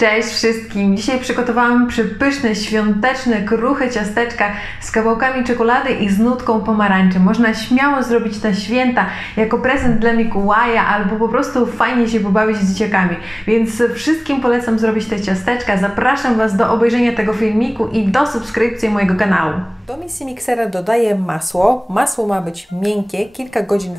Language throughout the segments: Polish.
Cześć wszystkim! Dzisiaj przygotowałam przepyszne, świąteczne, kruche ciasteczka z kawałkami czekolady i z nutką pomarańczy. Można śmiało zrobić na święta jako prezent dla Mikołaja albo po prostu fajnie się pobawić z dzieciakami. Więc wszystkim polecam zrobić te ciasteczka. Zapraszam Was do obejrzenia tego filmiku i do subskrypcji mojego kanału. Do misji miksera dodaję masło. Masło ma być miękkie, kilka godzin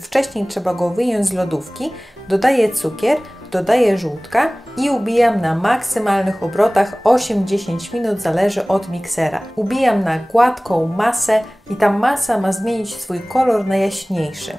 wcześniej trzeba go wyjąć z lodówki. Dodaję cukier, dodaję żółtka i ubijam na maksymalnych obrotach 8-10 minut, zależy od miksera. Ubijam na gładką masę i ta masa ma zmienić swój kolor na jaśniejszy.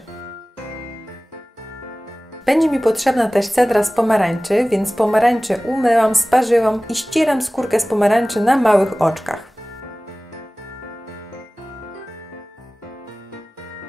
Będzie mi potrzebna też cedra z pomarańczy, więc pomarańcze umyłam, sparzyłam i ścieram skórkę z pomarańczy na małych oczkach.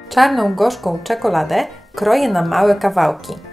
Czarną gorzką czekoladę kroję na małe kawałki.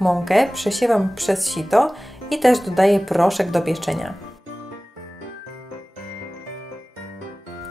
Mąkę przesiewam przez sito i też dodaję proszek do pieczenia.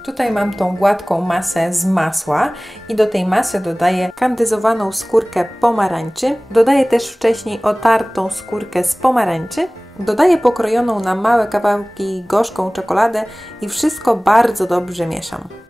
Tutaj mam tą gładką masę z masła i do tej masy dodaję kandyzowaną skórkę pomarańczy. Dodaję też wcześniej otartą skórkę z pomarańczy. Dodaję pokrojoną na małe kawałki gorzką czekoladę i wszystko bardzo dobrze mieszam.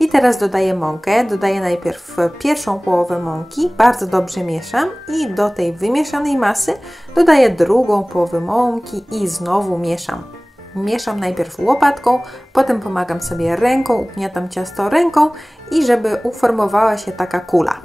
I teraz dodaję mąkę. Dodaję najpierw pierwszą połowę mąki, bardzo dobrze mieszam i do tej wymieszanej masy dodaję drugą połowę mąki i znowu mieszam. Mieszam najpierw łopatką, potem pomagam sobie ręką, ugniatam ciasto ręką i żeby uformowała się taka kula.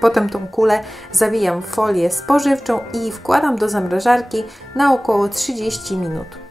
Potem tą kulę zawijam w folię spożywczą i wkładam do zamrażarki na około 30 minut.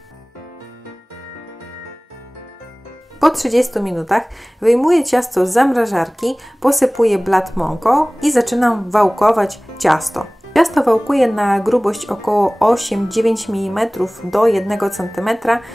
Po 30 minutach wyjmuję ciasto z zamrażarki, posypuję blat mąką i zaczynam wałkować ciasto. Ciasto wałkuję na grubość około 8-9 mm do 1 cm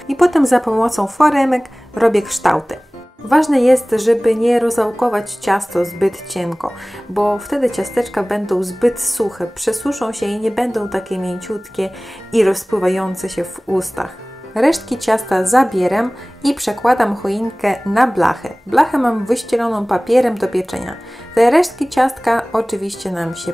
i potem za pomocą foremek robię kształty. Ważne jest, żeby nie rozałkować ciasto zbyt cienko, bo wtedy ciasteczka będą zbyt suche, przesuszą się i nie będą takie mięciutkie i rozpływające się w ustach. Resztki ciasta zabieram i przekładam choinkę na blachę. Blachę mam wyścieloną papierem do pieczenia. Te resztki ciastka oczywiście nam się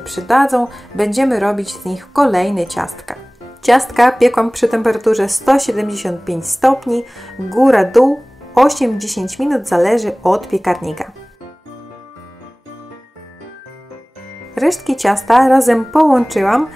przydadzą. Będziemy robić z nich kolejne ciastka. Ciastka piekłam przy temperaturze 175 stopni, góra-dół 8-10 minut zależy od piekarnika. Resztki ciasta razem połączyłam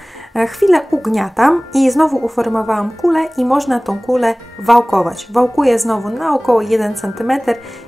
chwilę ugniatam i znowu uformowałam kulę i można tą kulę wałkować. Wałkuję znowu na około 1 cm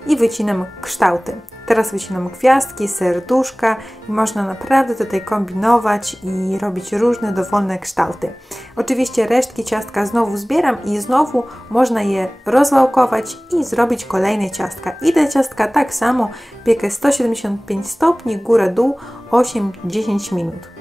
i wycinam kształty. Teraz wycinam gwiazdki, serduszka i można naprawdę tutaj kombinować i robić różne dowolne kształty. Oczywiście resztki ciastka znowu zbieram i znowu można je rozwałkować i zrobić kolejne ciastka. I te ciastka tak samo piekę 175 stopni, góra-dół 8-10 minut.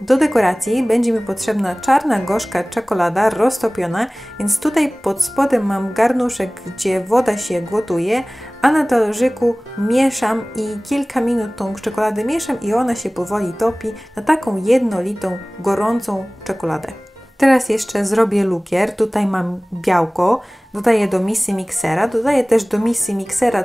Do dekoracji będzie mi potrzebna czarna gorzka czekolada roztopiona, więc tutaj pod spodem mam garnuszek, gdzie woda się gotuje, a na talerzyku mieszam i kilka minut tą czekoladę mieszam i ona się powoli topi na taką jednolitą, gorącą czekoladę. Teraz jeszcze zrobię lukier. Tutaj mam białko, dodaję do misy miksera, dodaję też do misy miksera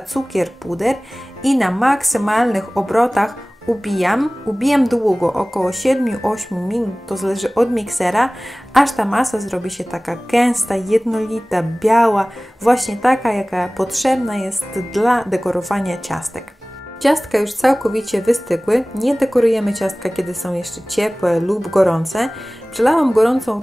cukier, puder i na maksymalnych obrotach ubijam. Ubijam długo, około 7-8 minut, to zależy od miksera, aż ta masa zrobi się taka gęsta, jednolita, biała, właśnie taka, jaka potrzebna jest dla dekorowania ciastek. Ciastka już całkowicie wystygły, nie dekorujemy ciastka, kiedy są jeszcze ciepłe lub gorące. Przelałam gorącą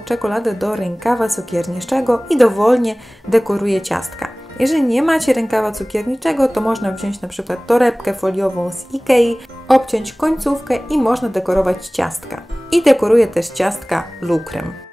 czekoladę do rękawa cukierniczego i dowolnie dekoruję ciastka. Jeżeli nie macie rękawa cukierniczego, to można wziąć na przykład torebkę foliową z Ikei, obciąć końcówkę i można dekorować ciastka. I dekoruję też ciastka lukrem.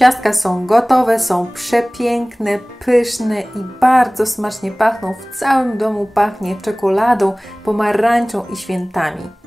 Ciastka są gotowe, są przepiękne, pyszne i bardzo smacznie pachną. W całym domu pachnie czekoladą, pomarańczą i świętami.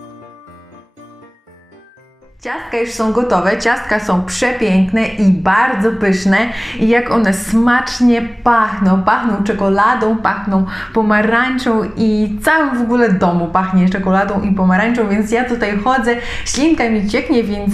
Ciastka już są gotowe, ciastka są przepiękne i bardzo pyszne i jak one smacznie pachną, pachną czekoladą, pachną pomarańczą i całym w ogóle domu pachnie czekoladą i pomarańczą, więc ja tutaj chodzę, ślinka mi cieknie, więc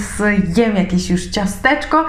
jem jakieś już ciasteczko,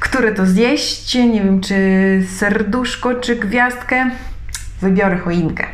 które to zjeść, nie wiem czy serduszko, czy gwiazdkę, wybiorę choinkę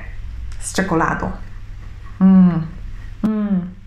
z czekoladą. Mm. Mm.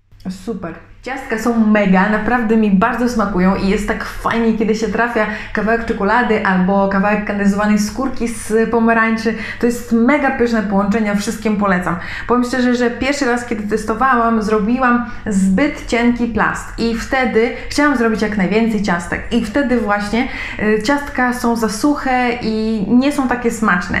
Super. Ciastka są mega, naprawdę mi bardzo smakują i jest tak fajnie, kiedy się trafia kawałek czekolady albo kawałek kandyzowanej skórki z pomarańczy. To jest mega pyszne połączenie, wszystkim polecam. Powiem szczerze, że pierwszy raz, kiedy testowałam, zrobiłam zbyt cienki plast i wtedy chciałam zrobić jak najwięcej ciastek i wtedy właśnie y, ciastka są za suche i nie są takie smaczne,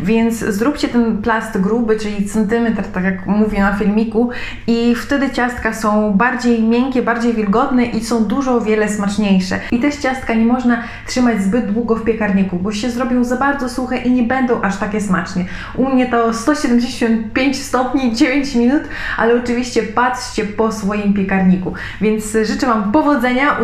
więc zróbcie ten plast gruby, czyli centymetr, tak jak mówię na filmiku i wtedy ciastka są bardziej miękkie, bardziej wilgotne i są dużo o wiele smaczniejsze. I też ciastka nie można trzymać zbyt długo w piekarniku, bo się zrobią za bardzo suche i nie będą aż takie smacznie. U mnie to 175 stopni 9 minut, ale oczywiście patrzcie po swoim piekarniku. Więc życzę Wam powodzenia,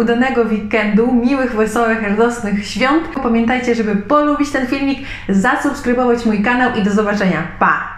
udanego weekendu, miłych, wesołych, radosnych świąt. Pamiętajcie, żeby polubić ten filmik, zasubskrybować mój kanał i do zobaczenia. Pa!